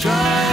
try.